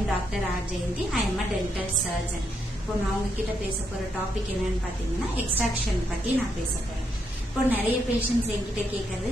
M doctor R Jayanthi I am a dental surgeon இப்போ நான் உங்ககிட்ட பேச போற டாபிக் என்னன்னு பாத்தீங்கன்னா எக்ஸ்ட்ராக்ஷன் பத்தி நான் பேச போறேன். இப்போ நிறைய பேஷண்ட்ஸ் என்கிட்ட கேட்கறது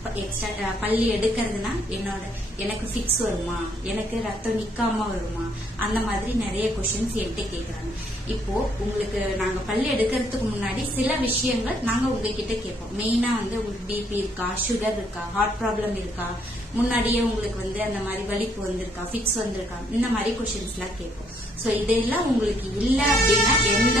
எக்ஸ்ட்ரா பள்ளி எடுக்கிறதுனா என்னோட எனக்கு ஃபிக்ஸ் வருமா? எனக்கு ரத்தம் நிக்காம வருமா? அந்த மாதிரி நிறைய கொஷின்ஸ் என்கிட்ட கேக்குறாங்க இப்போ உங்களுக்கு நாங்க பள்ளி எடுக்கிறதுக்கு முன்னாடி விஷயங்கள் நாங்க உங்ககிட்ட கேட்போம். மெயினா வந்து உங்களுக்கு பிபி இருக்கா சுகர் இருக்கா ஹார்ட் ப்ராப்ளம் இருக்கா முன்னாடியே உங்களுக்கு வந்து அந்த மாதிரி வலிப்பு வந்திருக்கா ஃபிக்ஸ் வந்திருக்கா இந்த மாதிரி கொஷின்ஸ் எல்லாம் கேட்போம். சோ இதெல்லாம் உங்களுக்கு இல்ல அப்படின்னா எந்த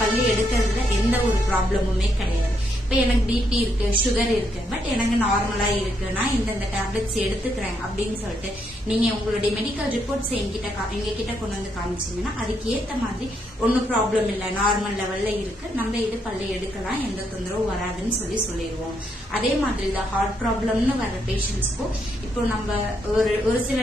பள்ளி எடுக்கிறதுல எந்த ஒரு ப்ராப்ளமுமே கிடையாது. இப்ப எனக்கு பிபி இருக்கு சுகர் இருக்கு பட் எனக்கு நார்மலா இருக்கு. நான் இந்தந்த டேப்லெட்ஸ் எடுத்துக்கிறேன் அப்படின்னு சொல்லிட்டு நீங்க உங்களுடைய மெடிக்கல் ரிப்போர்ட்ஸ் என்கிட்ட கா- எங்க கிட்ட கொண்டு வந்து காமிச்சீங்கன்னா அதுக்கு ஏத்த மாதிரி ஒன்னும் ப்ராப்ளம் இல்ல. நார்மல் லெவல்ல இருக்கு. நம்ம இது பல்ல எடுக்கலாம். எந்த தொந்தரவும் வராதுன்னு சொல்லி சொல்லிடுவோம். அதே மாதிரி தான் ஹார்ட் ப்ராப்ளம்னு வர பேஷண்ட்ஸ்க்கும் இப்போ நம்ம ஒரு ஒரு சில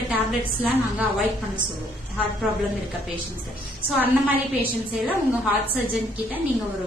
டேப்லெட்ஸ் எல்லாம் நாங்க அவாய்ட் பண்ண சொல்லுவோம். ஹார்ட் ப்ராப்ளம் இருக்க பேஷண்ட்ஸ் சோ அந்த மாதிரி பேஷண்ட்ஸ் எல்லாம் உங்க ஹார்ட் சர்ஜன் கிட்ட நீங்க ஒரு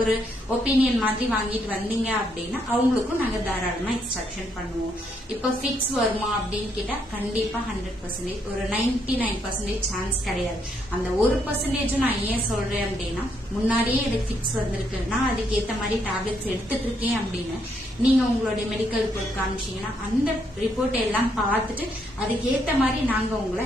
ஒரு ஒப்பீனியன் மாதிரி வாங்கிட்டு வந்தீங்க அப்படின்னா அவங்களுக்கும் நாங்க தாராளமா எக்ஸ்ட்ரக்ஷன் பண்ணுவோம். இப்ப ஃபிக்ஸ் வருமா அப்படின்னு கேட்டா கண்டிப்பா ஹண்ட்ரட் பர்சன்டேஜ் ஒரு நைன்டி நைன் பர்சன்டேஜ் சான்ஸ் கிடையாது. அந்த ஒரு பர்சன்டேஜும் நான் ஏன் சொல்றேன் அப்படின்னா முன்னாடியே எனக்கு ஃபிக்ஸ் வந்திருக்கு. நான் அதுக்கு ஏத்த மாதிரி டேப்லெட்ஸ் எடுத்துட்டு இருக்கேன் அப்படின்னு நீங்க உங்களுடைய மெடிக்கல் ரிப்போர்ட் காமிச்சீங்கன்னா அந்த ரிப்போர்ட் எல்லாம் பார்த்துட்டு அதுக்கு ஏத்த மாதிரி நாங்க உங்களை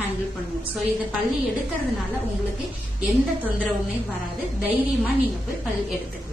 ஹேண்டில் பண்ணுவோம். சோ இந்த பள்ளி எடுக்கிறதுனால உங்களுக்கு எந்த தொந்தரவுமே வராது. தைரியம் நீங்க போய் பல் எடுத்துக்கலாம்